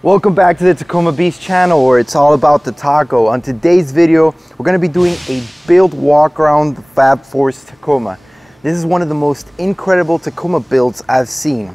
Welcome back to the Tacoma Beast channel where it's all about the taco. On today's video, we're gonna be doing a build walk around the Fab Fours Tacoma. This is one of the most incredible Tacoma builds I've seen.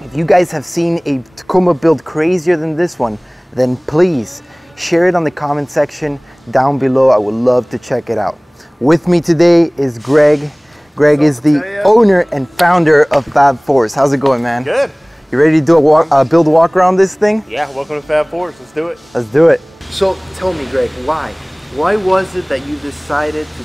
If you guys have seen a Tacoma build crazier than this one, then please share it on the comment section down below. I would love to check it out. With me today is Greg. Greg is the owner and founder of Fab Fours. How's it going, man? Good. You ready to do a walk, uh, build a walk around this thing? Yeah, welcome to Fab Fours. Let's do it. Let's do it. So tell me, Greg, why? Why was it that you decided to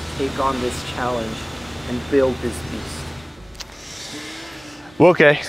take on this challenge and build this beast? Well, okay.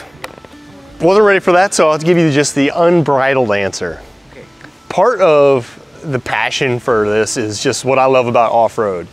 Wasn't ready for that, so I'll give you just the unbridled answer. Okay. Part of the passion for this is just what I love about off-road.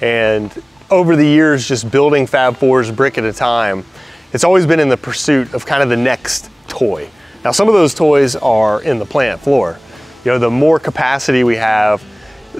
And over the years, just building Fab Fours brick at a time, it's always been in the pursuit of kind of the next toy. Now, some of those toys are in the plant floor. You know, the more capacity we have,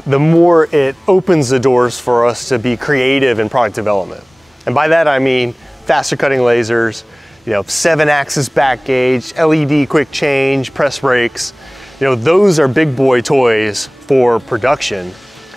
the more it opens the doors for us to be creative in product development. And by that, I mean faster cutting lasers, you know, seven axis back gauge, LED quick change, press brakes. You know, those are big boy toys for production,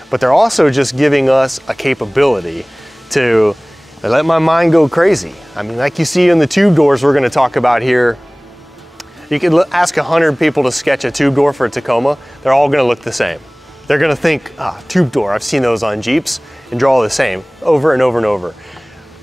but they're also just giving us a capability to let my mind go crazy. I mean, like you see in the tube doors we're gonna talk about here, you could ask 100 people to sketch a tube door for a Tacoma, they're all gonna look the same. They're gonna think, ah, tube door, I've seen those on Jeeps, and draw the same, over and over and over.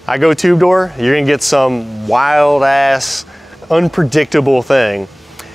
I go tube door, you're gonna get some wild ass, unpredictable thing.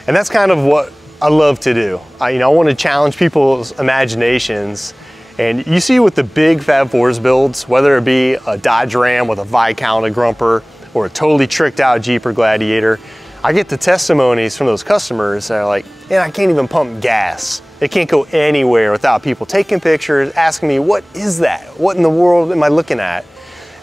And that's kind of what I love to do. I, you know, I wanna challenge people's imaginations and you see with the big Fab Fours builds, whether it be a Dodge Ram with a Viscount, a Grumper, or a totally tricked out Jeep or Gladiator, I get the testimonies from those customers that are like, man, I can't even pump gas. It can't go anywhere without people taking pictures, asking me, what is that? What in the world am I looking at?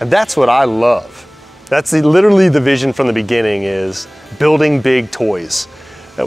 And that's what I love. That's literally the vision from the beginning is building big toys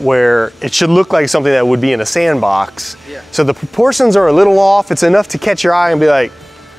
where it should look like something that would be in a sandbox. Yeah. So the proportions are a little off. It's enough to catch your eye and be like,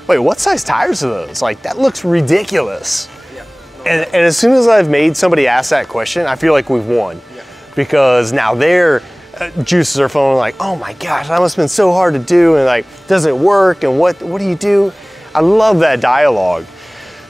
wait, what size tires are those? Like, that looks ridiculous. Yeah. And, and as soon as I've made somebody ask that question, I feel like we've won. Yeah. Because now their uh, juices are flowing like, oh my gosh, that must have been so hard to do. And like, does it work? And what, what do you do? I love that dialogue.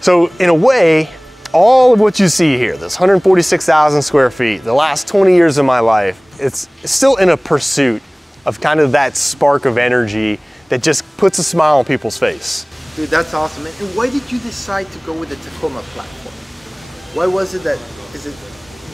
So in a way, all of what you see here, this 146,000 square feet, the last 20 years of my life, it's still in a pursuit of kind of that spark of energy that just puts a smile on people's face. Dude, that's awesome. And why did you decide to go with the Tacoma platform? Why was it that, is it,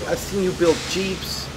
I've seen you build Jeeps,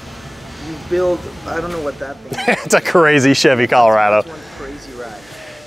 you build, I don't know what that thing is. it's a crazy Chevy Colorado. That's one crazy ride.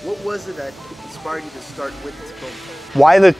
What was it that inspired you to start with the Tacoma? Why the,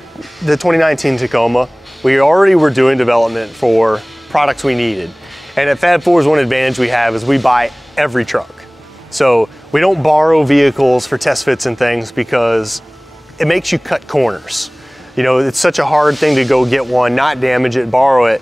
the 2019 Tacoma? We already were doing development for products we needed. And at Fab Fours, one advantage we have is we buy every truck. So we don't borrow vehicles for test fits and things because it makes you cut corners. You know, it's such a hard thing to go get one, not damage it, borrow it.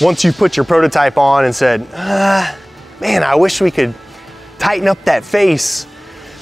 Once you put your prototype on and said, ah, man, I wish we could tighten up that face.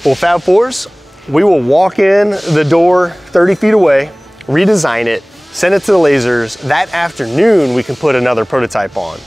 Well, Fab Fours, we will walk in the door 30 feet away, redesign it, send it to the lasers. That afternoon, we can put another prototype on.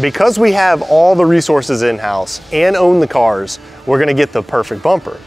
Because we have all the resources in-house and own the cars, we're gonna get the perfect bumper.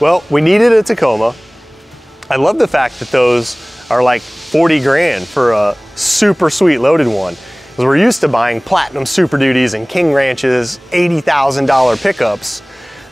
Well, we needed a Tacoma. I love the fact that those are like 40 grand for a super sweet loaded one. Because we're used to buying Platinum Super Duties and King Ranches, $80,000 pickups.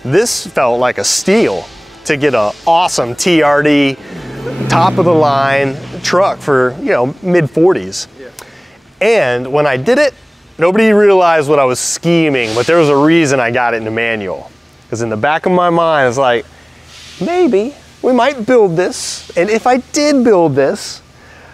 This felt like a steal to get an awesome TRD, top of the line truck for, you know, mid 40s. Yeah. And when I did it, nobody realized what I was scheming, but there was a reason I got it in the manual. Because in the back of my mind, it's like, maybe we might build this. And if I did build this,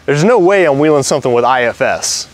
there's no way I'm wheeling something with IFS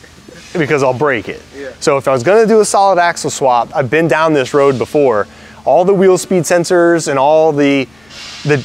because I'll break it. Yeah. So if I was gonna do a solid axle swap, I've been down this road before, all the wheel speed sensors and all the, the,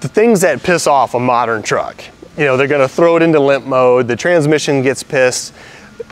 the things that piss off a modern truck. You know, they're gonna throw it into limp mode, the transmission gets pissed.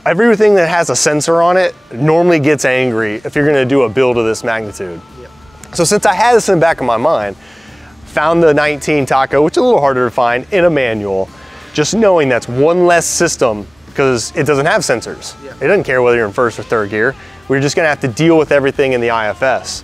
Everything that has a sensor on it normally gets angry if you're gonna do a build of this magnitude. Yeah. So since I had this in the back of my mind, found the 19 Taco, which is a little harder to find in a manual, just knowing that's one less system because it doesn't have sensors. Yeah. It doesn't care whether you're in first or third gear. We are just gonna have to deal with everything in the IFS.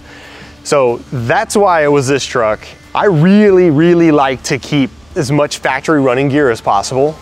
So that's why it was this truck. I really, really like to keep as much factory running gear as possible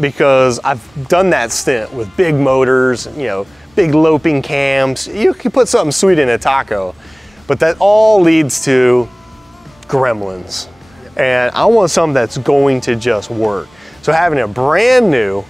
because I've done that stint with big motors, you know, big loping cams. You can put something sweet in a taco, but that all leads to gremlins. And I want something that's going to just work. So having a brand new,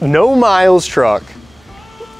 no miles truck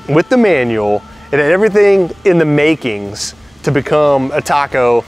with the manual, it had everything in the makings to become a taco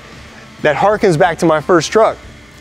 that harkens back to my first truck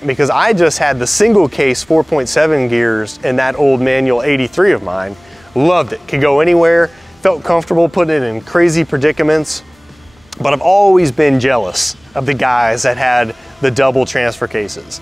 because I just had the single case 4.7 gears in that old manual 83 of mine. Loved it, could go anywhere, felt comfortable putting it in crazy predicaments, but I've always been jealous of the guys that had the double transfer cases.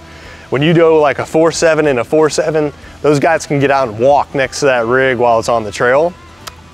When you do like a 4.7 and a 4.7, those guys can get out and walk next to that rig while it's on the trail.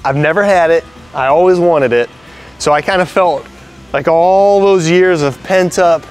I've never had it, I always wanted it, so I kind of felt like all those years of pent up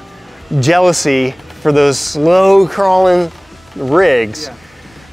jealousy for those slow crawling rigs, yeah.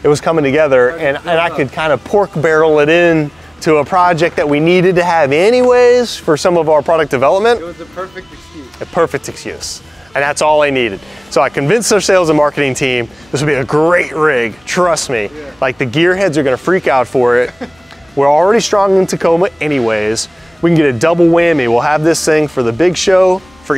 it was coming together and, and I could kind of pork barrel it in to a project that we needed to have anyways for some of our product development. It was a perfect excuse. A perfect excuse. And that's all I needed. So I convinced our sales and marketing team, this would be a great rig, trust me. Yeah. Like the gearheads are gonna freak out for it. We're already strong in Tacoma anyways. We can get a double whammy. We'll have this thing for the big show, for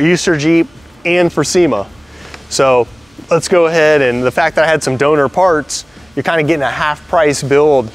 Easter Jeep, and for SEMA. So let's go ahead and the fact that I had some donor parts, you're kind of getting a half price build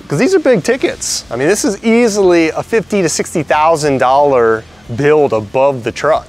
because these are big tickets. I mean, this is easily a fifty to $60,000 build above the truck.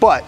But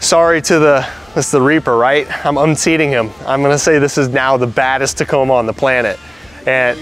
sorry to the, this is the Reaper, right? I'm unseating him. I'm gonna say this is now the baddest Tacoma on the planet. And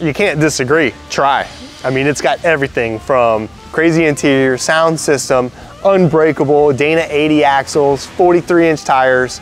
you can't disagree, try. I mean, it's got everything from crazy interior, sound system, unbreakable, Dana 80 axles, 43 inch tires.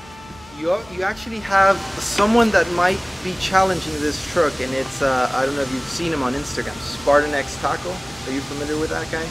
You, you actually have someone that might be challenging this truck and it's, uh, I don't know if you've seen him on Instagram, Spartan X Taco. Are you familiar with that guy?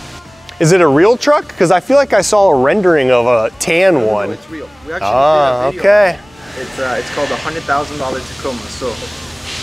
Is it a real truck? Because I feel like I saw a rendering of a tan no, one. No, it's real. We actually ah, okay. It's, uh, it's called a $100,000 Tacoma. So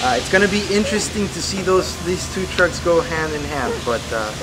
uh, it's gonna be interesting to see those these two trucks go hand in hand, but uh,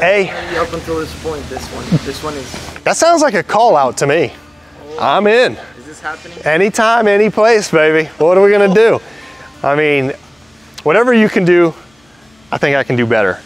hey, up until this point, this one, this one is. That sounds like a call out to me. Oh, I'm in. Is this happening? Anytime, any place, baby. What are we gonna do? I mean, whatever you can do, I think I can do better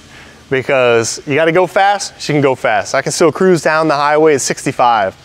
because you got to go fast. She can go fast. I can still cruise down the highway at 65,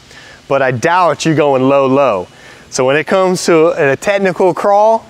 but I doubt you going low, low. So when it comes to a technical crawl,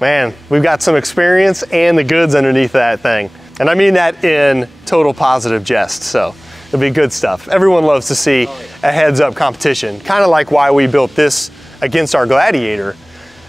man, we've got some experience and the goods underneath that thing. And I mean that in total positive jest, so it'll be good stuff. Everyone loves to see a heads up competition, kind of like why we built this against our Gladiator.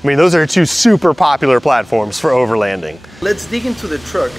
I mean, those are two super popular platforms for overlanding. Let's dig into the truck.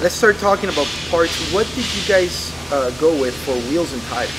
Let's start talking about parts. What did you guys uh, go with for wheels and tires?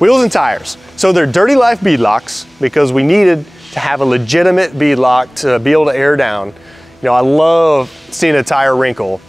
Wheels and tires. So they're Dirty Life beadlocks because we needed to have a legitimate beadlock to be able to air down. You know, I love seeing a tire wrinkle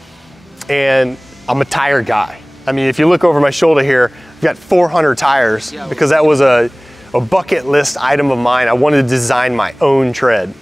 and I'm a tire guy. I mean, if you look over my shoulder here, I've got 400 tires because that was a, a bucket list item of mine. I wanted to design my own tread.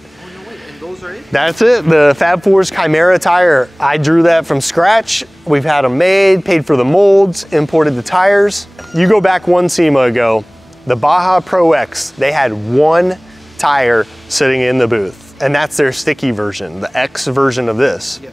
That's it, the Fab Fours Chimera tire. I drew that from scratch. We've had them made, paid for the molds, imported the tires. You go back one SEMA ago, the Baja Pro X, they had one tire sitting in the booth. And that's their sticky version, the X version of this. Yeah.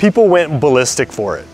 People went ballistic for it.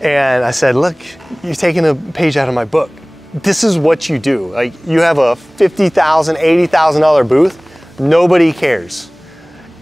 And I said, look, you're taking a page out of my book. This is what you do. Like you have a $50,000, $80,000 booth, nobody cares.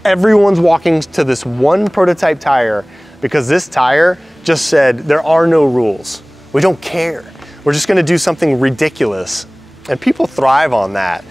Everyone's walking to this one prototype tire because this tire just said there are no rules. We don't care. We're just gonna do something ridiculous. And people thrive on that.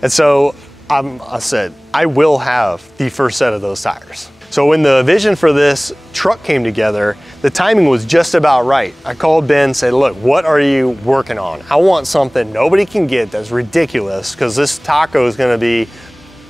And so I'm, I said, I will have the first set of those tires. So when the vision for this truck came together, the timing was just about right. I called Ben and said, look, what are you working on? I want something nobody can get that's ridiculous because this taco is gonna be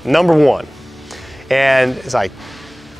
number one. And it's like,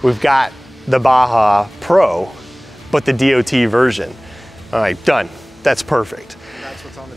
we've got the Baja Pro, but the DOT version. All right, done. That's perfect.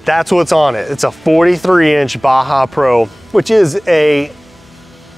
That's what's on it. It's a 43 inch Baja Pro, which is a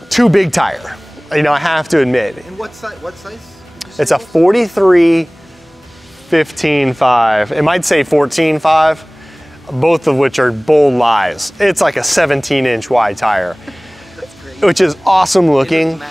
too big tire. You know, I have to admit. And what size? What size? It's a 43 15.5. It might say 14.5, both of which are bold lies. It's like a 17 inch wide tire, which is awesome looking,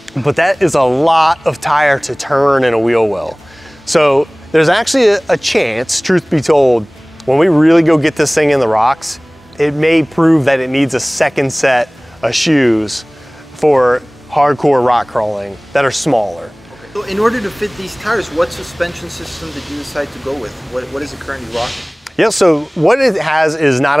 but that is a lot of tire to turn in a wheel well. So there's actually a, a chance, truth be told, when we really go get this thing in the rocks, it may prove that it needs a second set of shoes for hardcore rock crawling that are smaller. So in order to fit these tires, what suspension system did you decide to go with? What, what is it currently rocking? Yeah, so what it has is not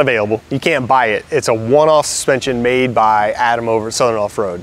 available. You can't buy it. It's a one-off suspension made by Adam over at Southern Off-Road.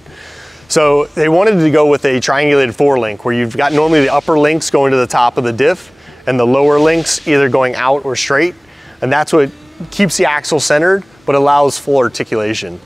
So they wanted to go with a triangulated four link where you've got normally the upper links going to the top of the diff and the lower links either going out or straight. And that's what keeps the axle centered, but allows full articulation.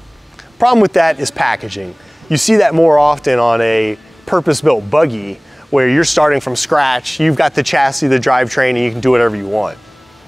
Problem with that is packaging. You see that more often on a purpose-built buggy where you're starting from scratch, you've got the chassis, the drivetrain, and you can do whatever you want.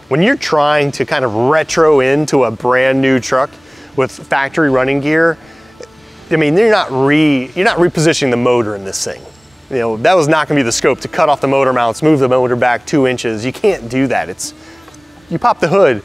When you're trying to kind of retro into a brand new truck with factory running gear, I mean, you're not re you're not repositioning the motor in this thing. You know, that was not gonna be the scope to cut off the motor mounts, move the motor back two inches. You can't do that. It's you pop the hood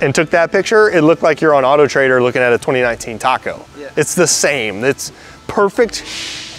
and took that picture, it looked like you're on Auto Trader looking at a 2019 Taco. Yeah. It's the same. It's perfect,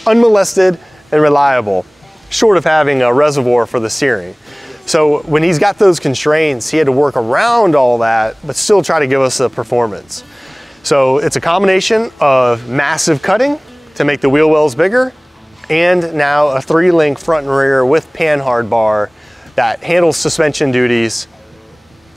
unmolested, and reliable, short of having a reservoir for the steering. So when he's got those constraints, he had to work around all that, but still try to give us the performance. So it's a combination of massive cutting to make the wheel wells bigger, and now a three link front and rear with panhard bar that handles suspension duties,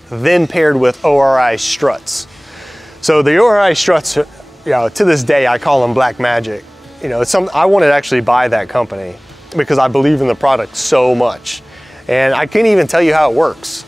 then paired with ORI struts. So the ORI struts, you know, to this day, I call them black magic. You know, it's some, I wanted to actually buy that company because I believe in the product so much. And I can't even tell you how it works.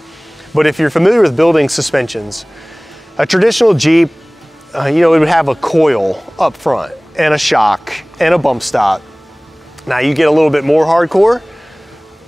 But if you're familiar with building suspensions, a traditional Jeep, uh, you know, it would have a coil up front and a shock and a bump stop. Now you get a little bit more hardcore,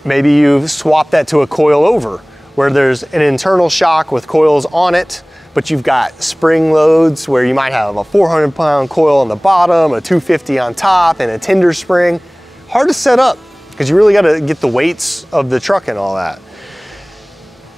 maybe you swap that to a coil over where there's an internal shock with coils on it, but you've got spring loads where you might have a 400 pound coil on the bottom, a 250 on top, and a tender spring. Hard to set up because you really got to get the weights of the truck and all that.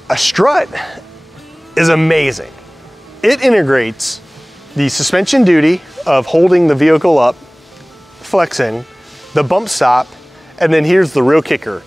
A strut is amazing. It integrates the suspension duty of holding the vehicle up, flexing, the bump stop, and then here's the real kicker,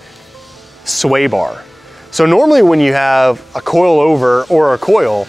sway bar. So normally when you have a coil over or a coil,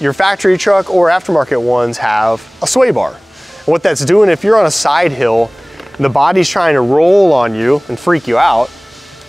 your factory truck or aftermarket ones have a sway bar. And what that's doing, if you're on a side hill the body's trying to roll on you and freak you out,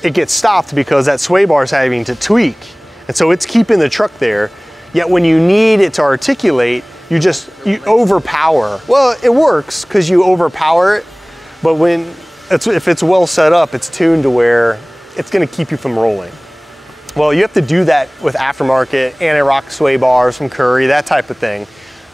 it gets stopped because that sway bar is having to tweak. And so it's keeping the truck there. Yet when you need it to articulate, you just, you overpower. Well, it works because you overpower it, but when, it's, if it's well set up, it's tuned to where it's gonna keep you from rolling. Well, you have to do that with aftermarket, anti-rock sway bars from Currie, that type of thing.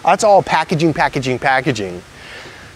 That's all packaging, packaging, packaging.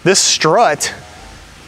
This strut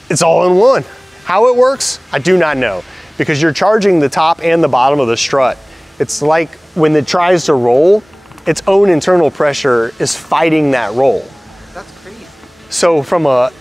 it's all in one. How it works, I do not know because you're charging the top and the bottom of the strut. It's like when it tries to roll, its own internal pressure is fighting that roll. That's crazy. So from a,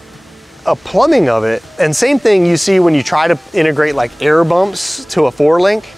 a plumbing of it, and same thing you see when you try to integrate like air bumps to a four link,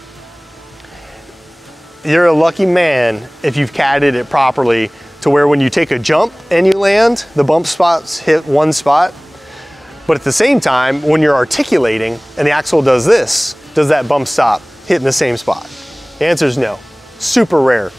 you're a lucky man if you've catted it properly to where when you take a jump and you land, the bump spots hit one spot but at the same time, when you're articulating and the axle does this, does that bump stop hit in the same spot? The answer is no, super rare.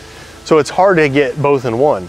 So it's hard to get both in one.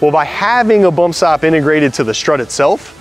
Well, by having a bump stop integrated to the strut itself,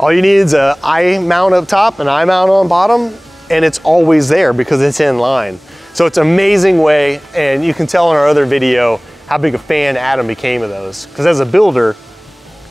all you need is a eye mount up top, an eye mount on bottom, and it's always there because it's in line. So it's an amazing way, and you can tell in our other video how big a fan Adam became of those. Because as a builder,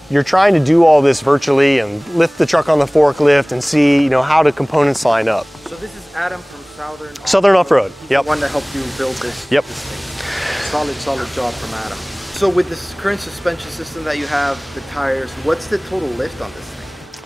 you're trying to do all this virtually and lift the truck on the forklift and see, you know, how the components line up. So this is Adam from Southern Southern Off-Road. Yep. The one that helped you build this. Yep. This thing. Solid, solid job from Adam. So with this current suspension system that you have, the tires, what's the total lift on this thing?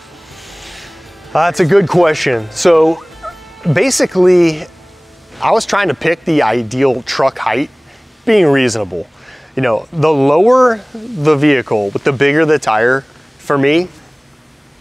Uh, that's a good question. So basically, I was trying to pick the ideal truck height, being reasonable you know, the lower the vehicle, but the bigger the tire, for me,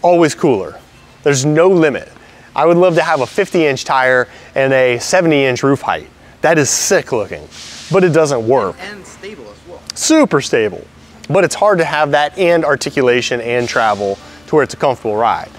always cooler. There's no limit. I would love to have a 50 inch tire and a 70 inch roof height. That is sick looking, but it doesn't work. And stable as well. Super stable, but it's hard to have that and articulation and travel to where it's a comfortable ride.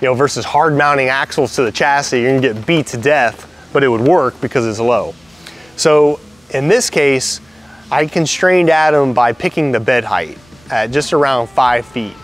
You know, versus hard mounting axles to the chassis, you're gonna get beat to death, but it would work because it's low. So in this case, I constrained Adam by picking the bed height at just around five feet,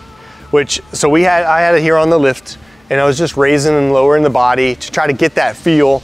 which, so we had, I had it here on the lift and I was just raising and lowering the body to try to get that feel,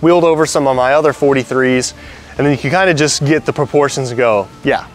wheeled over some of my other 43s, and then you can kind of just get the proportions and go, yeah,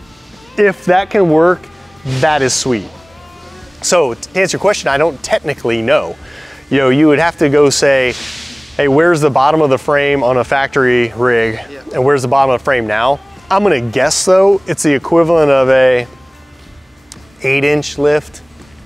if that can work, that is sweet. So to answer your question, I don't technically know. You know, you would have to go say, hey, where's the bottom of the frame on a factory rig Yeah. and where's the bottom of the frame now? I'm gonna guess though, it's the equivalent of a eight inch lift,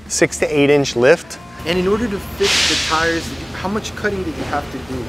six to eight inch lift. And in order to fit the tires, how much cutting did you have to do?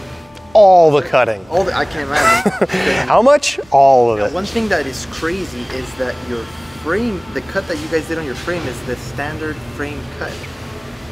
All the cutting. All the, I can't imagine. How much? All of it. One thing that is crazy is that your frame, the cut that you guys did on your frame is the standard frame cut,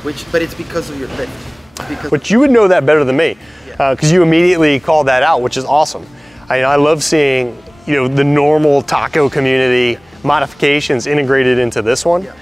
which, but it's because of your lift. Because But you would know that better than me, Yeah. Uh, because you immediately called that out, which is awesome. I, I love seeing you know the normal taco community modifications integrated into this one. Yeah.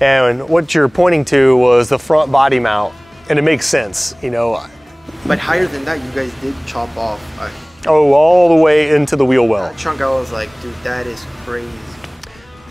And what you're pointing to was the front body mount, and it makes sense. You know, but higher than that, you guys did chop off a oh, all the way into the wheel well. that chunk. I was like, dude, that is crazy.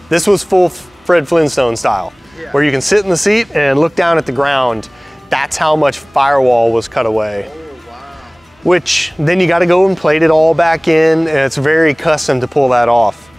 This was full Fred Flintstone style, Yeah. where you can sit in the seat and look down at the ground. That's how much firewall was cut away. Oh wow. which then you got to go and plate it all back in and it's very custom to pull that off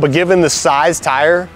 but given the size tire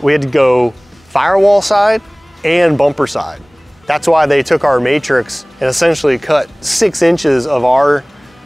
we had to go firewall side and bumper side that's why they took our matrix and essentially cut six inches of our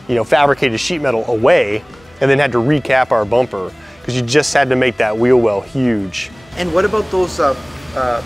you know fabricated sheet metal away and then had to recap our bumper because you just had to make that wheel well huge And what about those uh, uh,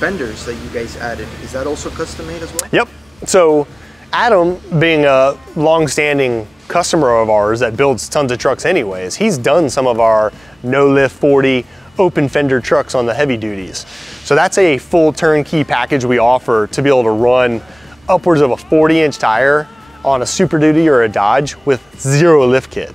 fenders that you guys added? Is that also custom made as well? Yep. So Adam, being a long-standing customer of ours that builds tons of trucks anyways, he's done some of our no lift 40 open fender trucks on the heavy duties. So that's a full turnkey package we offer to be able to run upwards of a 40 inch tire on a Super Duty or a Dodge with zero lift kit.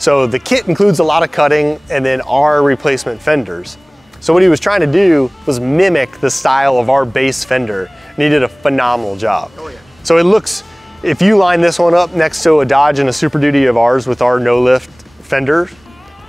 So the kit includes a lot of cutting and then our replacement fenders. So what he was trying to do was mimic the style of our base fender, and he did a phenomenal job. Oh, yeah. So it looks, if you line this one up next to a Dodge and a Super Duty of ours with our no lift fender,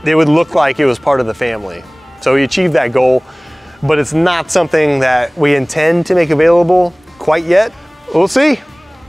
it would look like it was part of the family. So he achieved that goal, but it's not something that we intend to make available quite yet. We'll see.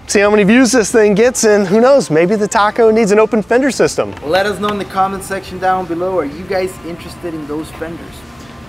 See how many views this thing gets, and who knows, maybe the taco needs an open fender system. Let us know in the comment section down below. Are you guys interested in those fenders?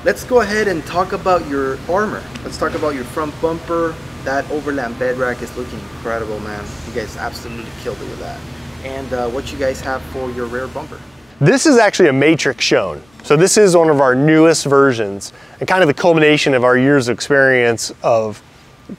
Let's go ahead and talk about your armor. Let's talk about your front bumper. That overland bed rack is looking incredible, man. You guys absolutely killed it with that. And uh, what you guys have for your rear bumper. This is actually a matrix shown. So this is one of our newest versions and kind of the culmination of our years of experience of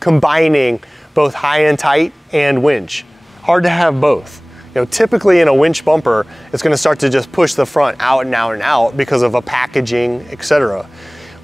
combining both high and tight and winch. Hard to have both. You know, typically in a winch bumper, it's gonna start to just push the front out and out and out because of a packaging, etc.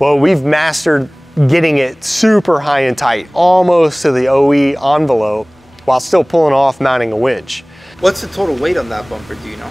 Well, we've mastered getting it super high and tight, almost to the OE envelope, while still pulling off mounting a winch. What's the total weight on that bumper, do you know?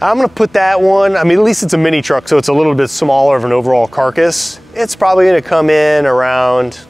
I'm gonna put that one, I mean, at least it's a mini truck, so it's a little bit smaller of an overall carcass. It's probably gonna come in around,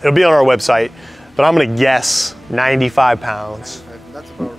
it'll be on our website, but I'm gonna guess 95 pounds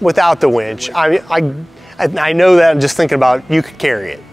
without the winch. I, I, I know that, I'm just thinking about, you could carry it.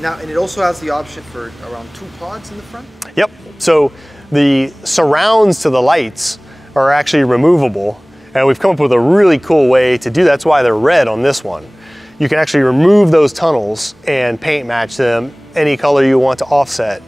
Now, and it also has the option for around two pods in the front. Yep, so the surrounds to the lights are actually removable, and we've come up with a really cool way to do that. That's why they're red on this one. You can actually remove those tunnels and paint match them any color you want to offset.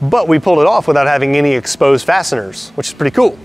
But we pulled it off without having any exposed fasteners, which is pretty cool.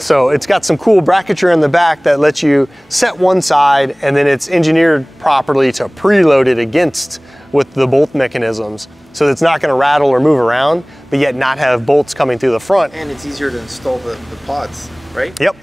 Wow, that looks So it's got some cool bracketry in the back that lets you set one side and then it's engineered properly to preload it against with the bolt mechanisms. So it's not gonna rattle or move around, but yet not have bolts coming through the front. and it's easier to install the, the pods, right? Yep.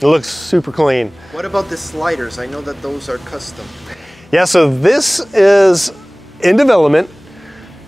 It looks super clean. What about the sliders? I know that those are custom. Yeah, so this is in development.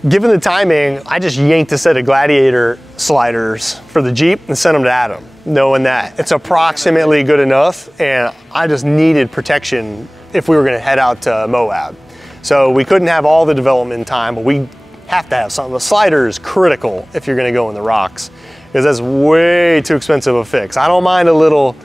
Given the timing, I just yanked a set of Gladiator sliders for the Jeep and sent them to Adam. knowing that it's approximately good enough and I just needed protection if we were gonna head out to Moab. So we couldn't have all the development time, but we have to have something. The slider is critical if you're gonna go in the rocks because that's way too expensive a fix. I don't mind a little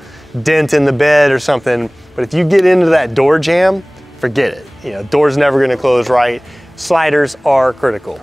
dent in the bed or something, but if you get into that door jamb, forget it. You know, door's never gonna close right. Sliders are critical.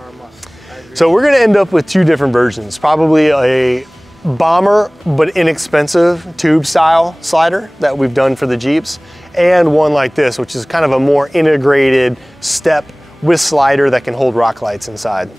So we're gonna end up with two different versions, probably a bomber but inexpensive tube style slider that we've done for the Jeeps and one like this which is kind of a more integrated step with slider that can hold rock lights inside.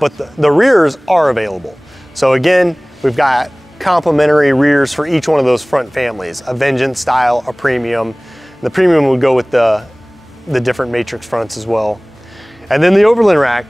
But the, the rears are available. So again, we've got complementary rears for each one of those front families, a Vengeance style, a Premium. The Premium would go with the, the different Matrix fronts as well. And then the Overland rack.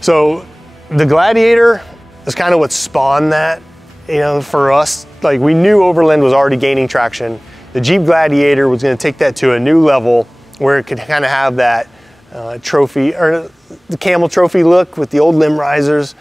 So the Gladiator is kind of what spawned that, you know, for us. Like we knew Overland was already gaining traction. The Jeep Gladiator was gonna take that to a new level where it could kind of have that uh, trophy, or the camel trophy look with the old limb risers.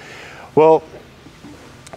Well,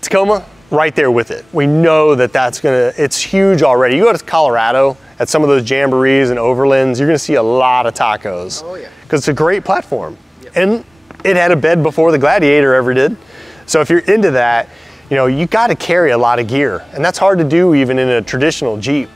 Tacoma, right there with it. We know that that's gonna, it's huge already. You go to Colorado at some of those jamborees and overlands, you're gonna see a lot of tacos. Oh yeah. Because it's a great platform. And it had a bed before the Gladiator ever did. So if you're into that, you know, you gotta carry a lot of gear. And that's hard to do even in a traditional Jeep,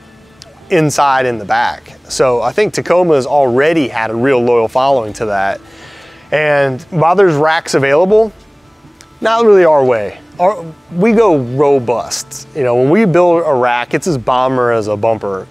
inside in the back. So I think Tacoma's already had a real loyal following to that. And while there's racks available, not really our way. Our, we go robust. You know, when we build a rack, it's as bomber as a bumper.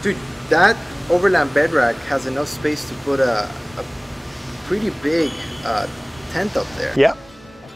Dude, that Overland bed rack has enough space to put a pretty big uh, tent up there. Yeah,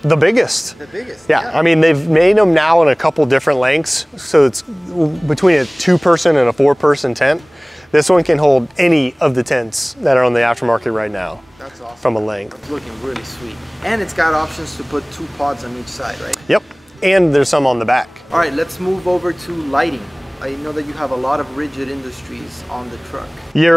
the biggest. The biggest. Yeah, I mean, they've made them now in a couple different lengths. So it's between a two person and a four person tent. This one can hold any of the tents that are on the aftermarket right now. That's awesome. From a length. It's looking really sweet. And it's got options to put two pods on each side, right? Yep. And there's some on the back. All right, let's move over to lighting. I know that you have a lot of rigid industries on the truck. You're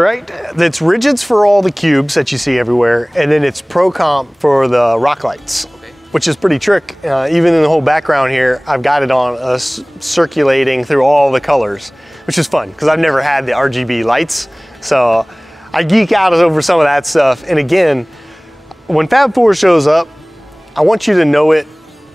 right. It's rigids for all the cubes that you see everywhere, and then it's Pro Comp for the rock lights, Okay. which is pretty trick. Uh, even in the whole background here, I've got it on us circulating through all the colors, which is fun because I've never had the RGB lights. So I geek out over some of that stuff. And again, when Fab 4 shows up, I want you to know it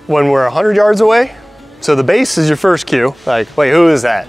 when we're 100 yards away. So the base is your first cue. Like, wait, who is that?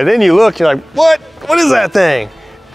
And then you look, you're like, what? What is that thing?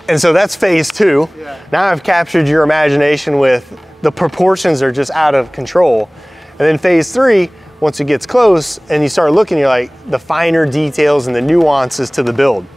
And so that's phase two. Yeah. Now I've captured your imagination with the proportions are just out of control. And then phase three, once it gets close and you start looking, you're like the finer details and the nuances to the build.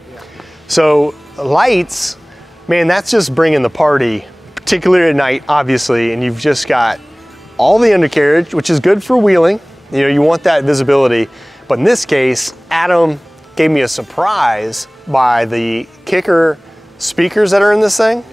So lights, man, that's just bringing the party, particularly at night, obviously, and you've just got all the undercarriage, which is good for wheeling. You know, you want that visibility. But in this case, Adam gave me a surprise by the kicker speakers that are in this thing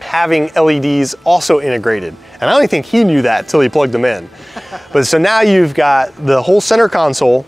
having LEDs also integrated. And I don't think he knew that till he plugged them in. but so now you've got the whole center console,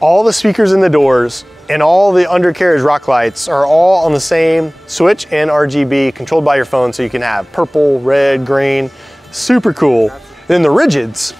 all the speakers in the doors, and all the undercarriage rock lights are all on the same switch and RGB controlled by your phone so you can have purple, red, green, super cool. Then the rigids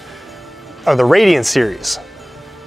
are the Radiance series.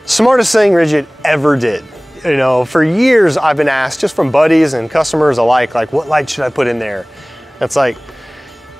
Smartest thing Rigid ever did. You know, for years I've been asked just from buddies and customers alike, like what light should I put in there? It's like,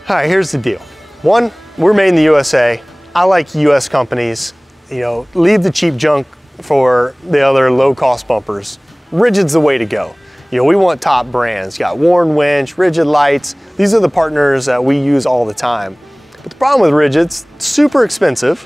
all right, here's the deal. One, we're made in the USA. I like US companies. You know, leave the cheap junk for the other low cost bumpers. Rigid's the way to go. You know, we want top brands. You got Warn Winch, Rigid Lights. These are the partners that we use all the time. But the problem with Rigid's super expensive.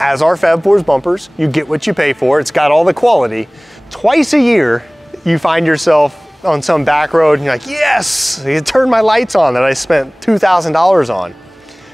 As are Fab Fours bumpers, you get what you pay for. It's got all the quality. Twice a year, you find yourself on some back road and you're like, yes, you turned my lights on that I spent $2,000 on.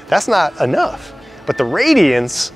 That's not enough. But the Radiance,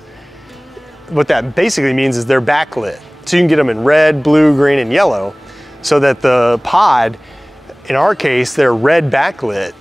what that basically means is they're backlit. So you can get them in red, blue, green, and yellow so that the pod, in our case, they're red backlit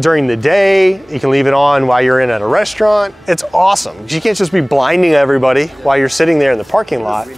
during the day. You can leave it on while you're in at a restaurant. It's awesome. You can't just be blinding everybody while you're sitting there in the parking lot.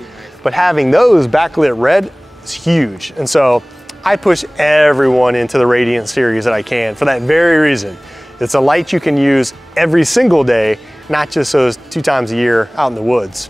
But having those backlit red is huge. And so I push everyone into the Radiance series that I can for that very reason. It's a light you can use every single day, not just those two times a year out in the woods.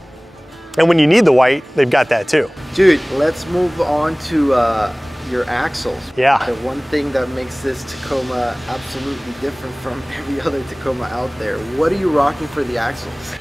And when you need the white, they've got that too. Dude, let's move on to uh, your axles. Yeah. The one thing that makes this Tacoma absolutely different from every other Tacoma out there. What are you rocking for the axles?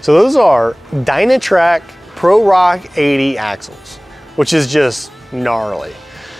So those are Dynatrac Pro Rock 80 axles, which is just gnarly.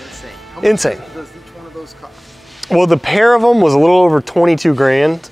Insane. How Insane. does each one of those cost? Well, the pair of them was a little over 22 grand,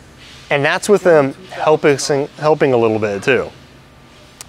and that's with them helping helping a little bit too.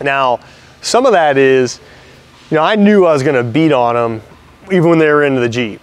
Now, some of that is, you know, I knew I was going to beat on them even when they were into the Jeep.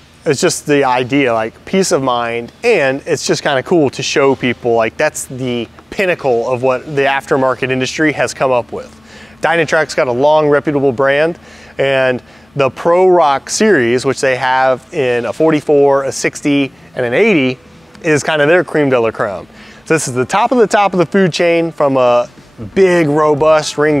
It's just the idea, like peace of mind, and it's just kind of cool to show people like that's the pinnacle of what the aftermarket industry has come up with. Dynatrac's got a long, reputable brand, and the Pro Rock series, which they have in a 44, a 60, and an 80, is kind of their cream de la creme. So this is the top of the top of the food chain from a big, robust ring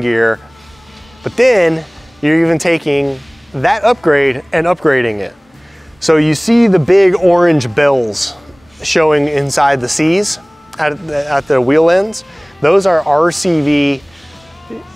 gear, but then you're even taking that upgrade and upgrading it. So you see the big orange bells showing inside the C's at the, at the wheel ends. Those are RCV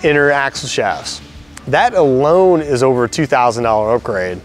inner axle shafts. That alone is over a $2,000 upgrade,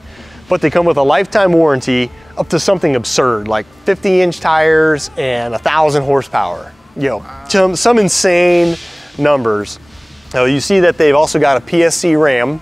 but they come with a lifetime warranty up to something absurd, like 50 inch tires and a thousand horsepower. You know, some, some insane numbers. Now you see that they've also got a PSC ram,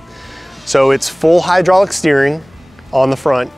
so it's full hydraulic steering on the front,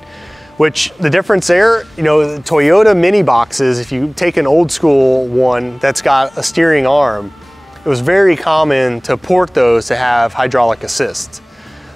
which the difference there, you know, the Toyota mini boxes, if you take an old school one that's got a steering arm, it was very common to port those to have hydraulic assist,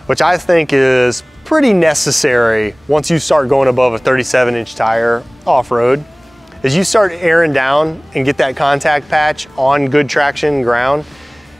which I think is pretty necessary once you start going above a 37 inch tire off-road. As you start airing down and get that contact patch on good traction ground,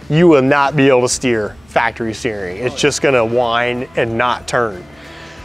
you will not be able to steer factory steering. It's just gonna whine and not turn.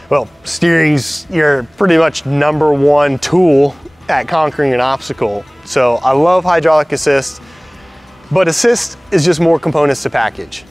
Well, steering's your pretty much number one tool at conquering an obstacle. So I love hydraulic assist, but assist is just more components to package.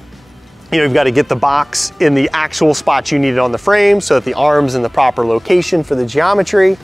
You know, you've got to get the box in the actual spot you need it on the frame so that the arm's in the proper location for the geometry.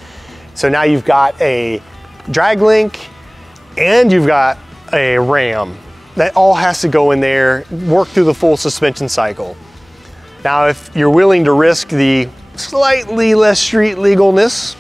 So now you've got a drag link and you've got a ram. That all has to go in there, work through the full suspension cycle. Now, if you're willing to risk the slightly less street legalness,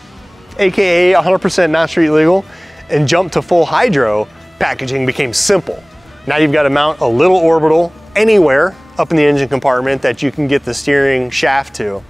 AKA 100% not street legal, and jump to full hydro, packaging became simple. Now you've got to mount a little orbital anywhere up in the engine compartment that you can get the steering shaft to.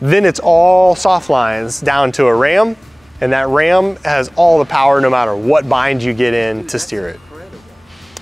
Then it's all soft lines down to a ram, and that ram has all the power no matter what bind you get in to steer it.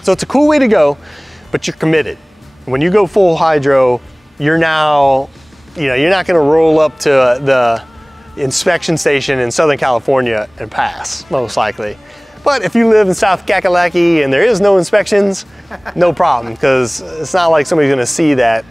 So it's a cool way to go, but you're committed. When you go full hydro, you're now, you know, you're not gonna roll up to the inspection station in Southern California and pass, most likely. But if you live in South Kakalaki and there is no inspections, no problem, because it's not like somebody's gonna see that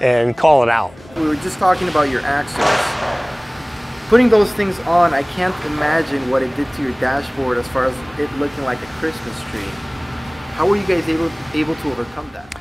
and call it out. We were just talking about your axles. Putting those things on, I can't imagine what it did to your dashboard as far as it looking like a Christmas tree. How were you guys able, able to overcome that?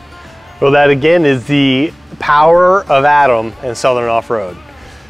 Well, that again is the power of Adam and Southern Off-Road.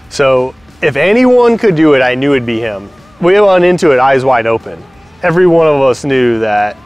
So if anyone could do it, I knew it'd be him. We went into it eyes wide open. Every one of us knew that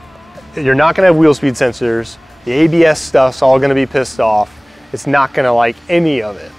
you're not gonna have wheel speed sensors. The ABS stuff's all gonna be pissed off. It's not gonna like any of it.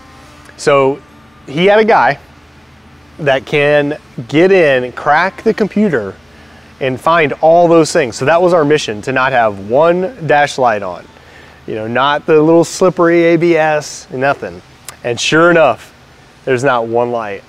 So he had a guy that can get in, crack the computer, and find all those things. So that was our mission, to not have one dash light on. You know, not the little slippery ABS, nothing. And sure enough, there's not one light.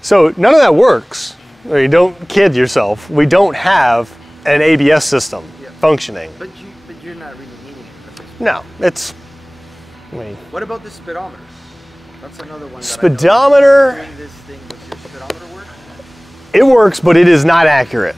So none of that works. You don't kid yourself. We don't have an ABS system functioning. But, you, but you're not really needing it. No, it's, I mean. What about the speedometer? That's another one. that I. Speedometer? Doing this thing, does your speedometer work? it works, but it is not accurate.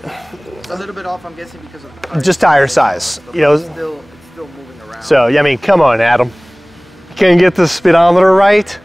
It's a little bit off, I'm guessing, because of tire. Just tire size, you know. it's still, it's still moving around. So, yeah, I mean, come on, Adam. Can't get the speedometer right,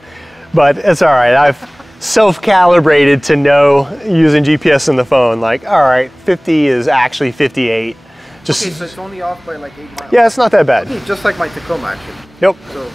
but it's all right. I've self-calibrated to know using GPS in the phone, like, all right, 50 is actually 58. Just, Okay, so it's only off by like eight miles. yeah, it's not that bad. Okay, just like my Tacoma, actually. Nope. So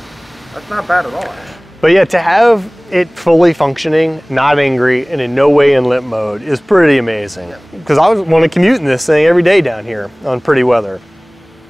that's not bad at all. Actually. But yeah, to have it fully functioning, not angry, and in no way in limp mode is pretty amazing. Because I want to commute in this thing every day down here on pretty weather.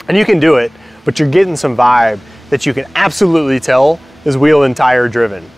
And you can do it, but you're getting some vibe that you can absolutely tell is wheel and tire driven.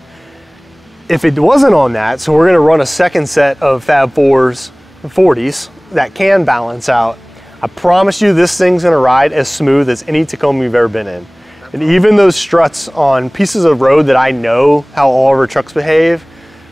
If it wasn't on that, so we're gonna run a second set of Fab Fours, 40s that can balance out. I promise you this thing's gonna ride as smooth as any Tacoma you've ever been in. And even those struts on pieces of road that I know how all of our trucks behave,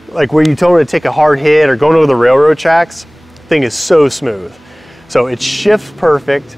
like where you tell them to take a hard hit or going over the railroad tracks, thing is so smooth. So it shifts perfect.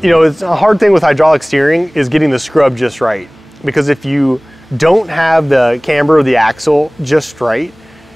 You know, it's a hard thing with hydraulic steering is getting the scrub just right. Because if you don't have the camber of the axle just right,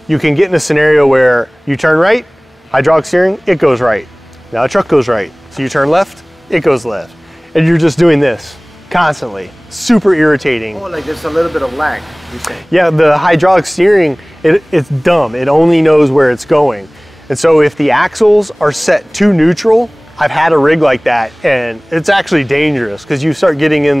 you can get in a scenario where you turn right, hydraulic steering, it goes right. Now the truck goes right. So you turn left, it goes left. And you're just doing this constantly. Super irritating. Oh, like there's a little bit of lag, you say? Yeah, the hydraulic steering, it, it's dumb. It only knows where it's going. And so if the axles are set too neutral, I've had a rig like that and it's actually dangerous because you start getting in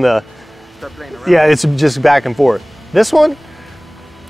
the, yeah, it's just back and forth. This one,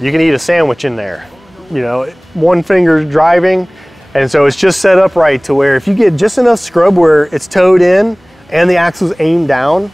you can eat a sandwich in there. You know, one finger driving, and so it's just set up right to where if you get just enough scrub where it's toed in and the axle's aimed down,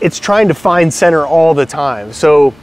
it's trying to find center all the time. So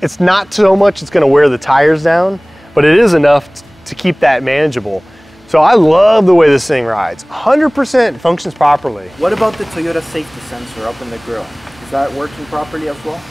it's not so much it's gonna wear the tires down, but it is enough to keep that manageable. So I love the way this thing rides. 100% functions properly. What about the Toyota safety sensor up in the grill? Is that working properly as well?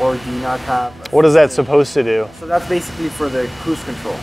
Or do you not have? What is that supposed to do? So that's basically for the cruise control.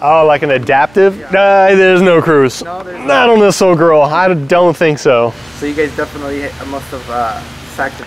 Oh, like an adaptive? Yeah. Nah, there's no cruise. No, there's not on this old girl. I don't think so. So you guys definitely must have uh,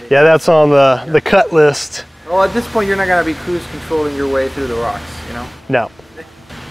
Yeah, that's on the, the cut list. Well, at this point, you're not gonna be cruise controlling your way through the rocks, you know? No.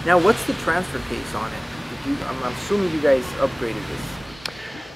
Now, what's the transfer case on it? You, I'm assuming you guys upgraded this.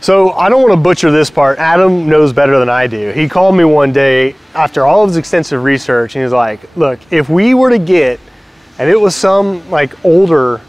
So I don't want to butcher this part. Adam knows better than I do. He called me one day after all of his extensive research and he's like, look, if we were to get, and it was some like older,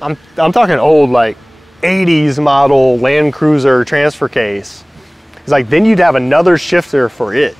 I'm, I'm talking old, like 80s model Land Cruiser transfer case. He's like, then you'd have another shifter for it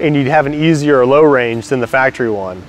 and you'd have an easier low range than the factory one.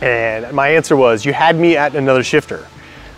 And my answer was, you had me at another shifter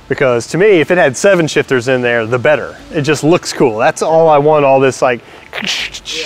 because to me, if it had seven shifters in there, the better. It just looks cool. That's all I want, all this like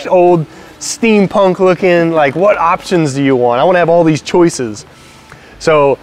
old steampunk looking, like what options do you want? I wanna have all these choices. So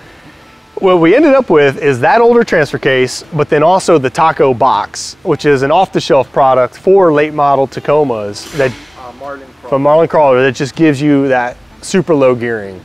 what we ended up with is that older transfer case, but then also the Taco box, which is an off-the-shelf product for late model Tacomas that Uh, Marlin from Marlin Crawler that just gives you that super low gearing.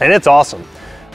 And it's awesome.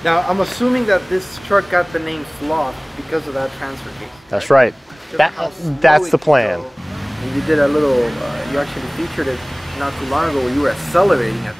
Now, I'm assuming that this truck got the name Sloth because of that transfer case. That's right. That, that's the plan. you did a little, uh, you actually featured it not too long ago where you were accelerating it.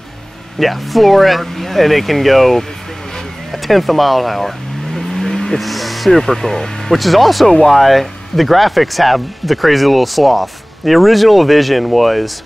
Yeah, floor it, and it can go a tenth a mile an hour. it's super cool. Which is also why the graphics have the crazy little sloth. The original vision was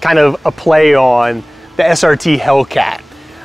kind of a play on the SRT Hellcat.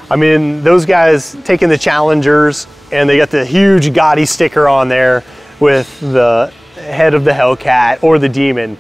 I mean, those guys taking the Challengers and they got the huge gaudy sticker on there with the head of the Hellcat or the Demon.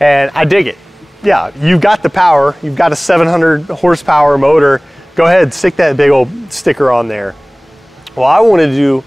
And I dig it. Yeah, you've got the power. You've got a 700 horsepower motor. Go ahead, stick that big old sticker on there. Well, I wanted to do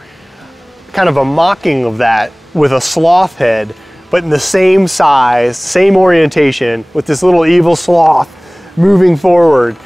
kind of a mocking of that with a sloth head, but in the same size, same orientation, with this little evil sloth moving forward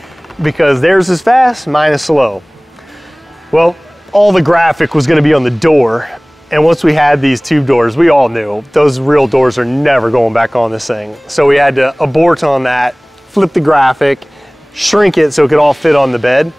because theirs is fast, mine is slow. Well, all the graphic was gonna be on the door, and once we had these tube doors, we all knew those real doors are never going back on this thing. So we had to abort on that, flip the graphic, shrink it so it could all fit on the bed,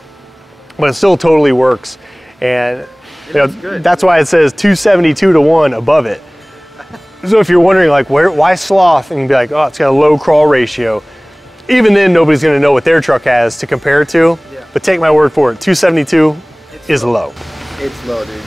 but it still totally works. And you know, that's why it says 272 to 1 above it. So if you're wondering like where why sloth and you'd be like, oh, it's got a low crawl ratio. Even then nobody's gonna know what their truck has to compare it to. Yeah. But take my word for it, 272 It's is low. It's low, dude.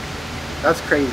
That's crazy.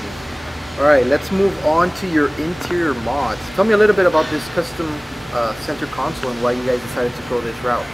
All right, let's move on to your interior mods. Tell me a little bit about this custom uh, center console and why you guys decided to go this route.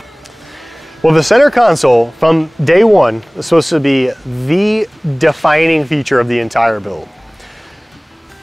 Well, the center console from day one is supposed to be the defining feature of the entire build.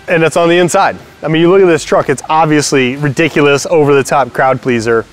And it's on the inside. I mean, you look at this truck, it's obviously ridiculous, over the top crowd pleaser,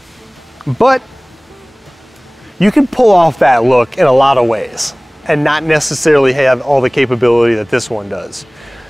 but you can pull off that look in a lot of ways and not necessarily have all the capability that this one does.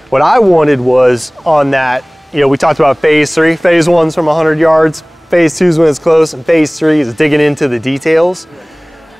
What I wanted was on that, you know, we talked about phase three, phase one's from 100 yards. Phase two is when it's close, and phase three is digging into the details.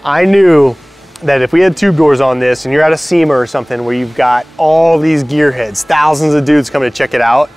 I knew that if we had tube doors on this and you're at a SEMA or something where you've got all these gearheads, thousands of dudes coming to check it out,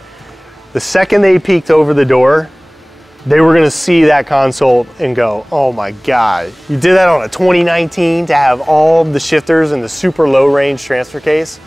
the second they peeked over the door, they were gonna see that console and go, oh my God, you did that on a 2019 to have all the shifters and the super low range transfer case.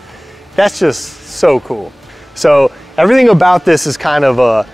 That's just so cool. So everything about this is kind of a,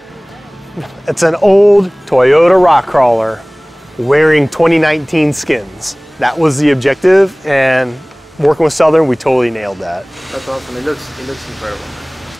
it's an old Toyota rock crawler wearing 2019 skins. That was the objective and working with Southern, we totally nailed that. That's awesome. It looks it looks incredible.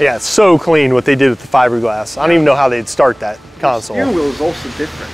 Yeah, it's so clean what they did with the fiberglass. I don't even know how they'd start that console. Steering wheel is also different.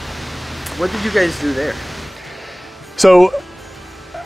What did you guys do there? So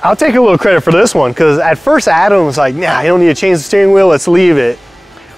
I'll take a little credit for this one because at first Adam was like, nah, you don't need to change the steering wheel, let's leave it.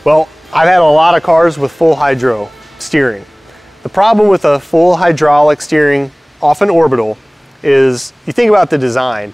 Well, I've had a lot of cars with full hydro steering. The problem with a full hydraulic steering, often orbital, is you think about the design.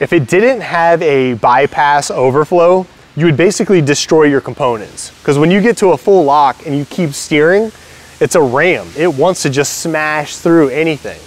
If it didn't have a bypass overflow, you would basically destroy your components. Because when you get to a full lock and you keep steering, it's a ram. It wants to just smash through anything.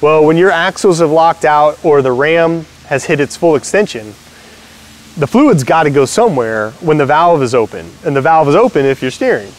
Well, when your axles have locked out or the ram has hit its full extension, the fluid's got to go somewhere when the valve is open. And the valve is open if you're steering.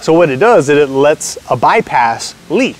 So what it does is it lets a bypass leak.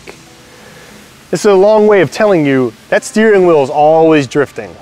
This is a long way of telling you that steering wheel is always drifting.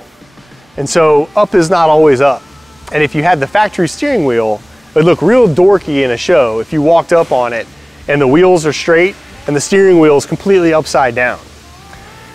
And so up is not always up. And if you had the factory steering wheel, it would look real dorky in a show if you walked up on it and the wheels are straight and the steering wheel is completely upside down.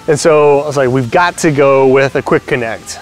And so I was like, we've got to go with a quick connect.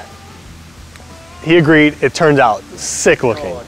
He agreed, it turns out sick looking. Oh,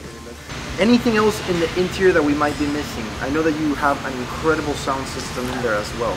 Anything else in the interior that we might be missing? I know that you have an incredible sound system in there as well.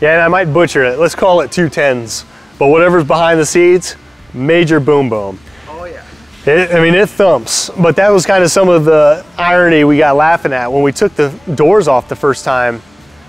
Yeah, and I might butcher it. Let's call it 210s. But whatever's behind the seats, major boom boom. Oh yeah. It, I mean, it thumps. But that was kind of some of the irony we got laughing at when we took the doors off the first time.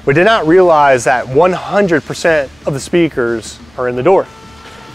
We did not realize that 100% of the speakers are in the door.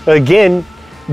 Again,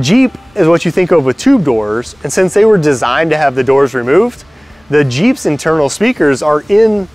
Jeep is what you think of with tube doors, and since they were designed to have the doors removed, the Jeep's internal speakers are in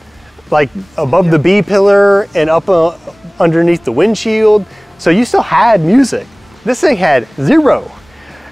like above the B pillar and up uh, underneath the windshield. So you still had music. This thing had zero.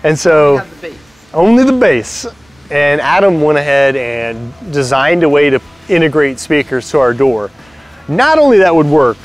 And so the only the bass. And Adam went ahead and designed a way to integrate speakers to our door. Not only that would work,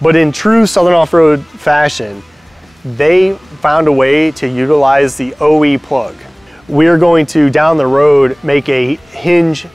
but in true Southern Off-Road fashion, they found a way to utilize the OE plug. We're going to, down the road, make a hinge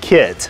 kit,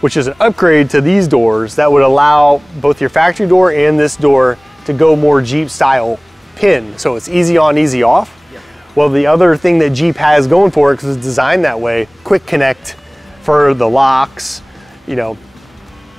which is an upgrade to these doors that would allow both your factory door and this door to go more Jeep style pin. So it's easy on, easy off. Yeah. Well, the other thing that Jeep has going for it, because it's designed that way, quick connect for the locks, you know,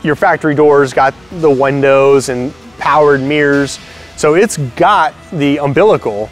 your factory doors got the windows and powered mirrors. So it's got the umbilical,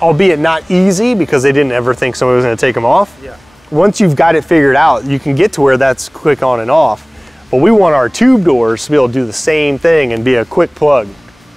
albeit not easy because they didn't ever think somebody was gonna take them off. Yeah. Once you've got it figured out, you can get to where that's quick on and off. But we want our tube doors to be able to do the same thing and be a quick plug.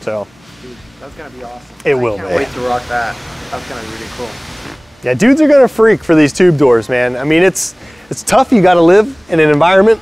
So Dude, that's gonna be awesome. It I will can't be. wait to rock that. That's gonna be really cool. Yeah, dudes are gonna freak for these tube doors, man. I mean, it's it's tough. You got to live in an environment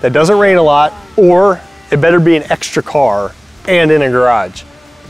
that doesn't rain a lot, or it better be an extra car and in a garage,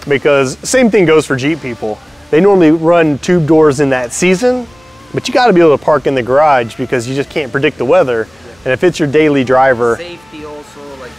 because same thing goes for Jeep people. They normally run tube doors in that season, but you got to be able to park in the garage because you just can't predict the weather. And if it's your daily driver, Safety also, like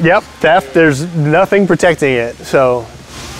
yep, theft. There's nothing protecting it. So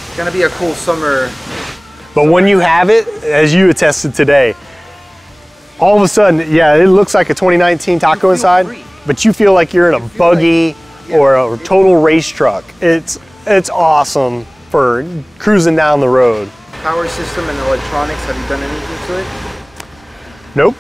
it's gonna be a cool summer. But when you have it, as you attested today, all of a sudden, yeah, it looks like a 2019 Taco inside, free. but you feel like you're in a feel buggy yeah, or a total race truck. It's it's awesome for cruising down the road. Power system and electronics. Have you done anything to it? Nope,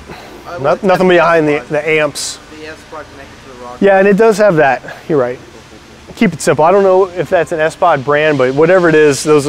Uh, not, nothing behind the, the amps. The S plug connected to the rock. Yeah, and it does have that. You're right. Keep it simple. I don't know if that's an S-Pod brand, but whatever it is, those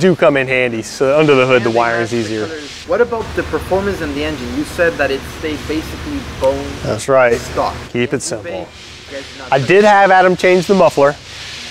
do come in handy. So under the hood, And the wiring's easier. What about the performance in the engine? You said that it stays basically bone That's right. stock. Keep it simple. bake, you guys do not I did have Adam change the muffler,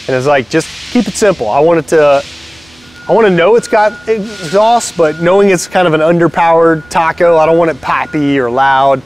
and it's like just keep it simple. I want it to, I want to know it's got exhaust, but knowing it's kind of an underpowered taco, I don't want it poppy or loud,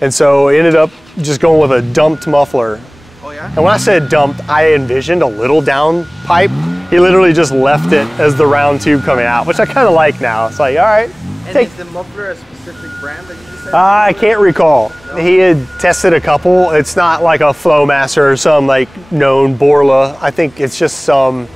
and so I ended up just going with a dumped muffler. Oh yeah. And when I said dumped, I envisioned a little down pipe. He literally just left it as the round tube coming out, which I kind of like now. It's like, all right, And take. is the muffler a specific brand that you Uh, I can't recall. He had tested a couple. It's not like a Flowmaster or some like known Borla. I think it's just some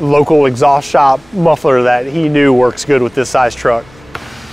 local exhaust shop muffler that he knew works good with this size truck.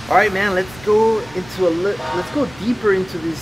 All right, man. Let's go into a li- let's go deeper into these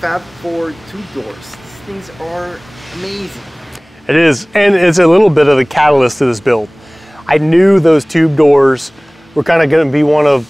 Fab Fours tube doors. These things are amazing. It is, and it's a little bit of the catalyst to this build. I knew those tube doors were kind of going to be one of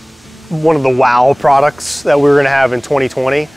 one of the wow products that we were going to have in 2020.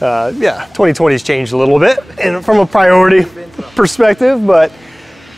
Uh, yeah, 2020's changed a little bit, and from a priority perspective, but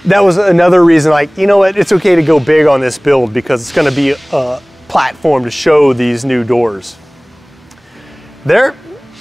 that was another reason. Like, you know what? It's okay to go big on this build because it's going to be a platform to show these new doors. They're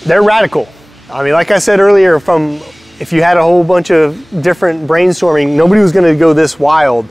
they're radical. I mean, like I said earlier, from if you had a whole bunch of different brainstorming, nobody was going to go this wild.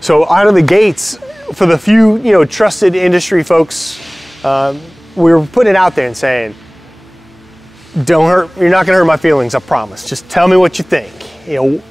So out of the gates, for the few you know trusted industry folks, um, we were putting it out there and saying, "Don't hurt. You're not going to hurt my feelings. I promise. Just tell me what you think. You know,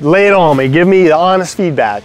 lay it on me. Give me the honest feedback."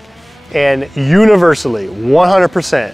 And universally, 100%,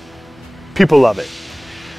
people love it.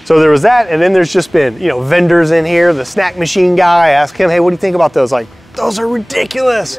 So there was that, and then there's just been, you know, vendors in here. The snack machine guy, asked him, hey, what do you think about those? Like, those are ridiculous.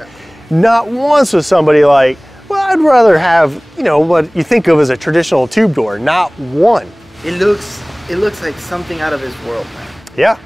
Not once was somebody like, well, I'd rather have, you know, what you think of as a traditional tube door. Not one. It looks it looks like something out of this world, man. Yeah.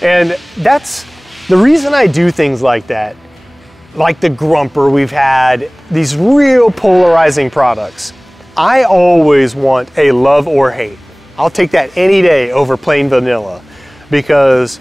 And that's the reason I do things like that, like the Grumper we've had, these real polarizing products. I always want a love or hate. I'll take that any day over plain vanilla because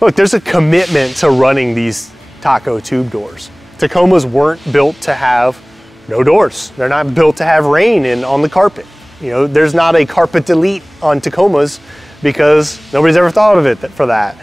look, there's a commitment to running these taco tube doors. Tacomas weren't built to have no doors. They're not built to have rain in on the carpet. You know, there's not a carpet delete on Tacomas because nobody's ever thought of it for that.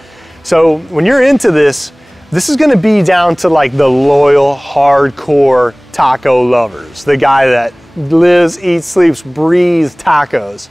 So when you're into this, this is gonna be down to like the loyal, hardcore taco lovers, the guy that lives, eats, sleeps, breathes tacos.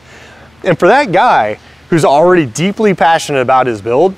And for that guy who's already deeply passionate about his build,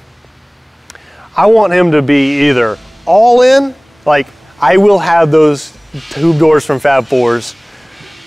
I want him to be either all in, like I will have those tube doors from Fab Fours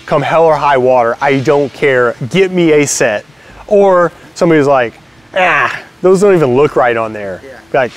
come hell or high water. I don't care. Get me a set. Or somebody's like, ah, those don't even look right on there. Yeah. Like,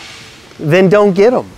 then don't get them.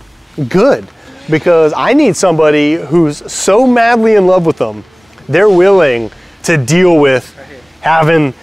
Good. Because I need somebody who's so madly in love with them, they're willing to deal with having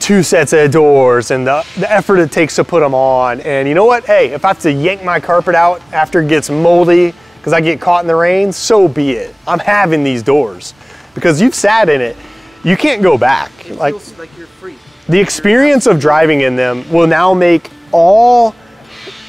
two sets of doors and the, the effort it takes to put them on. And you know what? Hey, if I have to yank my carpet out after it gets moldy because I get caught in the rain, so be it. I'm having these doors because you've sat in it. You can't go back. It Like feels like you're free. the experience of driving in them will now make all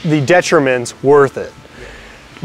the detriments worth it.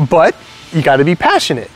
But you got to be passionate.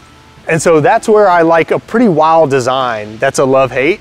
And so that's where I like a pretty wild design that's a love hate.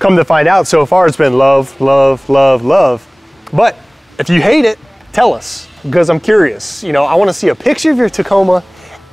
Come to find out, so far it's been love, love, love, love. But if you hate it, tell us because I'm curious. You know, I want to see a picture of your Tacoma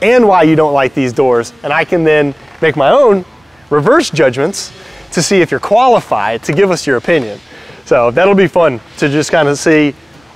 and why you don't like these doors, and I can then make my own reverse judgments to see if you're qualified to give us your opinion. So that'll be fun to just kind of see,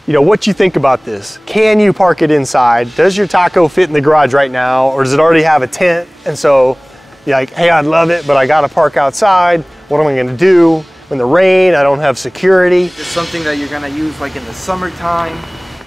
you know, what you think about this. Can you park it inside? Does your taco fit in the garage right now, or does it already have a tent? And so you're like, hey, I'd love it, but I got to park outside. What am I going to do? In the rain, I don't have security. It's something that you're gonna use like in the summertime.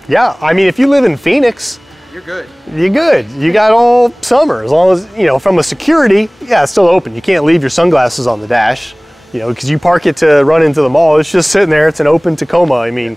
Yeah, I mean, if you live in Phoenix, You're good. you're good. You got all summer as long as, you know, from a security, yeah, it's still open. You can't leave your sunglasses on the dash, you know, because you park it to run into the mall. It's just sitting there. It's an open Tacoma. I mean,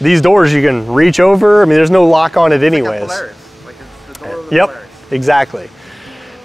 these doors you can reach over. I mean, there's no lock on it Like a anyways. Like it's the door of the Yep, Polaris. exactly.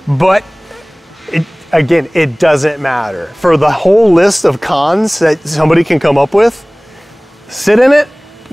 But it, again, it doesn't matter. For the whole list of cons that somebody can come up with, sit in it,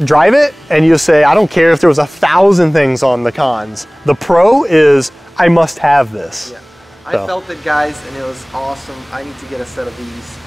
drive it, and you'll say, I don't care if there was a thousand things on the cons. The pro is, I must have this. Yeah. I So. felt it, guys, and it was awesome. I need to get a set of these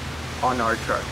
on our truck,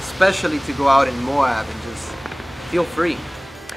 especially to go out in Moab and just feel free.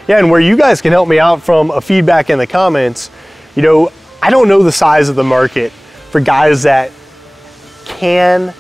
Yeah, and where you guys can help me out from a feedback in the comments, you know, I don't know the size of the market for guys that can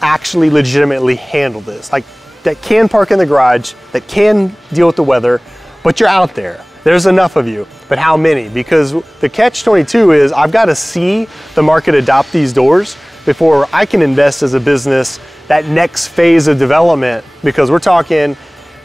actually legitimately handle this. Like that can park in the garage, that can deal with the weather, but you're out there. There's enough of you. but how many? Because the catch 22 is I've got to see the market adopt these doors before I can invest as a business that next phase of development because we're talking,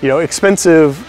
you know, expensive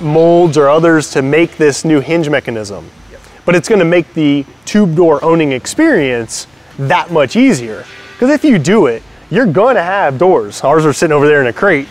molds or others to make this new hinge mechanism. Yep. But it's going to make the tube door owning experience that much easier. Because if you do it, you're going to have doors. Ours are sitting over there in a crate.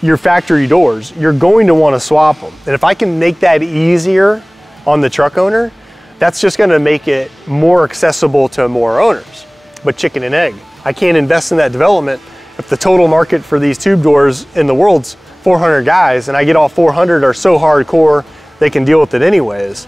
Your factory doors, you're going to want to swap them. And if I can make that easier on the truck owner, that's just going to make it more accessible to more owners. But chicken and egg. I can't invest in that development if the total market for these tube doors in the world's 400 guys and I get all 400 are so hardcore they can deal with it anyways.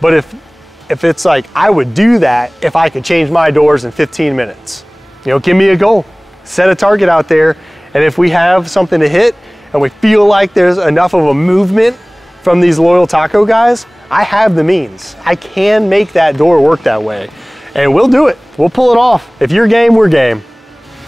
But if if it's like I would do that if I could change my doors in 15 minutes. You know, give me a goal. Set a target out there and if we have something to hit and we feel like there's enough of a movement from these loyal taco guys, I have the means. I can make that door work that way. And we'll do it. We'll pull it off. If you're game, we're game.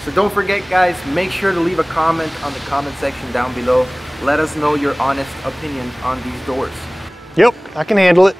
So don't forget guys, make sure to leave a comment on the comment section down below. Let us know your honest opinion on these doors. Yep, I can handle it.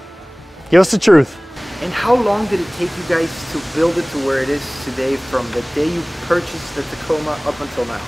Give us the truth. And how long did it take you guys to build it to where it is today from the day you purchased the Tacoma up until now?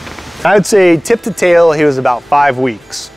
I'd say tip to tail, he was about five weeks.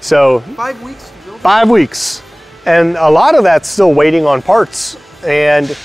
So five weeks to build? Five weeks. And a lot of that's still waiting on parts. And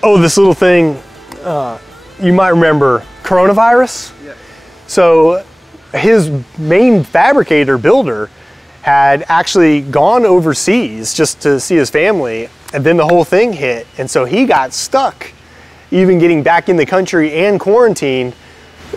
oh, this little thing, uh, you might remember coronavirus. Yeah. So his main fabricator builder had actually gone overseas just to see his family and then the whole thing hit. And so he got stuck even getting back in the country and quarantined.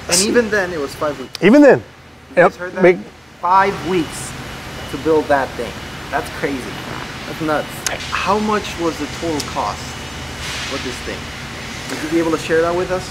And even then it was five weeks. Even then. Yep. Make, five weeks to build that thing. That's crazy. That's nuts. How much was the total cost with this thing? Would you be able to share that with us?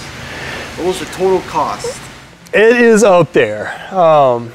What was the total cost? It is up there. Um,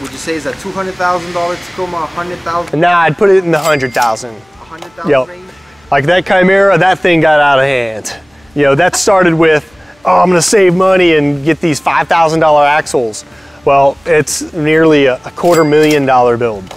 Would you say is that two hundred thousand dollars Tacoma, hundred thousand? Nah, I'd put it in the hundred thousand. Hundred thousand yep. range? Like that Chimera, that thing got out of hand. You know, that started with, oh, I'm gonna save money and get these five thousand dollar axles. Well, it's nearly a, a quarter million dollar build.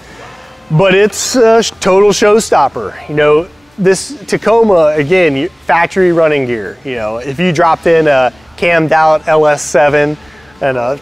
But it's a total showstopper. You know, this Tacoma, again, factory running gear. You know, if you dropped in a cammed out LS7 and a,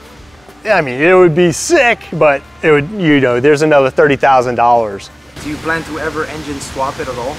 I mean, it would be sick, but it would, you know, there's another $30,000. Do you plan to ever engine swap it at all?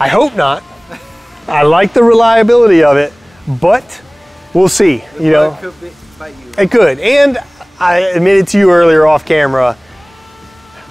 I hope not. I like the reliability of it, but we'll see, the you know. Could you. It could. And I admitted to you earlier off camera,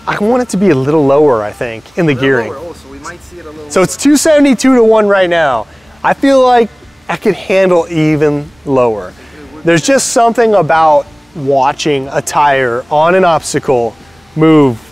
I want it to be a little lower, I think, in the gearing. Oh, so we might see it So lower. it's 272 to 1 right now. I feel like I could handle even lower. There's just something about watching a tire on an obstacle move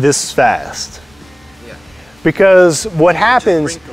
this fast. Yeah. Because what happens, just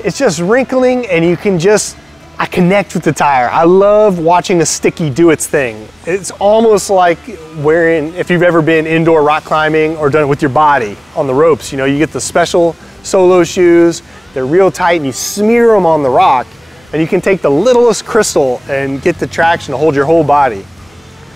it's just wrinkling and you can just I connect with the tire. I love watching a sticky do its thing. It's almost like wearing, if you've ever been indoor rock climbing or done it with your body on the ropes, you know, you get the special solo shoes, they're real tight and you smear them on the rock and you can take the littlest crystal and get the traction to hold your whole body.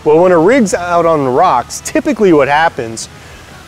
Well, when a rig's out on the rocks, typically what happens,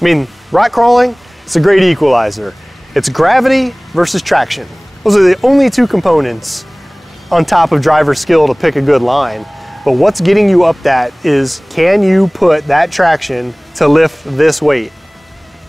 I mean, rock crawling, it's a great equalizer. It's gravity versus traction. Those are the only two components on top of driver skill to pick a good line. But what's getting you up that is can you put that traction to lift this weight?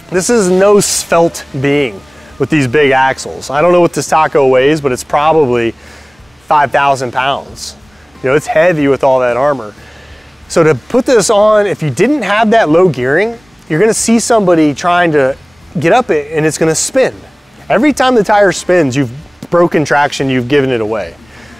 This is no svelte being with these big axles. I don't know what this taco weighs, but it's probably 5,000 pounds. You know, it's heavy with all that armor. So to put this on, if you didn't have that low gearing, you're gonna see somebody trying to get up it and it's gonna spin. Every time the tire spins, you've broken traction, you've given it away.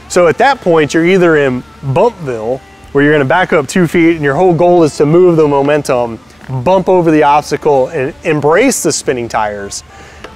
So at that point, you're either in bumpville, where you're gonna back up two feet and your whole goal is to move the momentum, bump over the obstacle and embrace the spinning tires.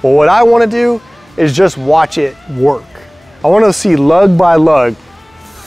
Well, what I wanna do is just watch it work. I wanna see lug by lug,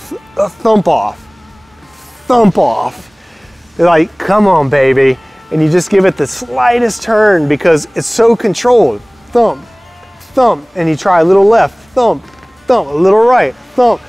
th thump off, thump off. Like, come on, baby. And you just give it the slightest turn because it's so controlled. Thump, thump, and you try a little left, thump, thump, a little right, thump,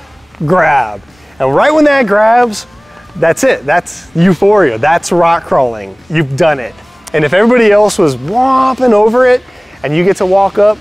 grab. And right when that grabs, that's it. That's euphoria. That's rock crawling. You've done it. And if everybody else was whomping over it and you get to walk up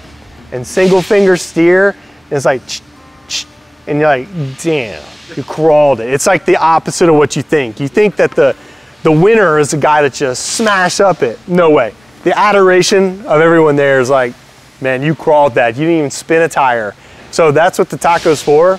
and single finger steer, and it's like, ch- ch- and you're like, damn, you crawled it. It's like the opposite of what you think. You think that the, the winner is the guy that just smashed up it. No way. The adoration of everyone there is like, man, you crawled that. You didn't even spin a tire. So that's what the taco's for.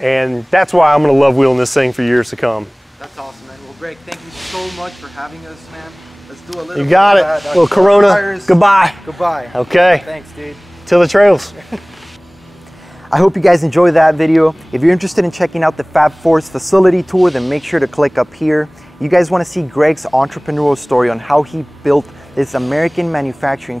And that's why I'm gonna love wheeling this thing for years to come. That's awesome, man. Well, Greg, thank you so much for having us, man. Let's do a little You got of it. that, uh, Little Corona. tires. Goodbye. Goodbye. Okay. Thanks, dude. Till the trails. I hope you guys enjoyed that video. If you're interested in checking out the Fab Fours facility tour, then make sure to click up here. You guys want to see Greg's entrepreneurial story on how he built this American manufacturing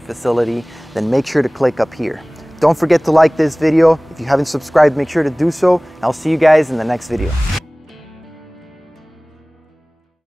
facility, then make sure to click up here. Don't forget to like this video. If you haven't subscribed, make sure to do so. I'll see you guys in the next video.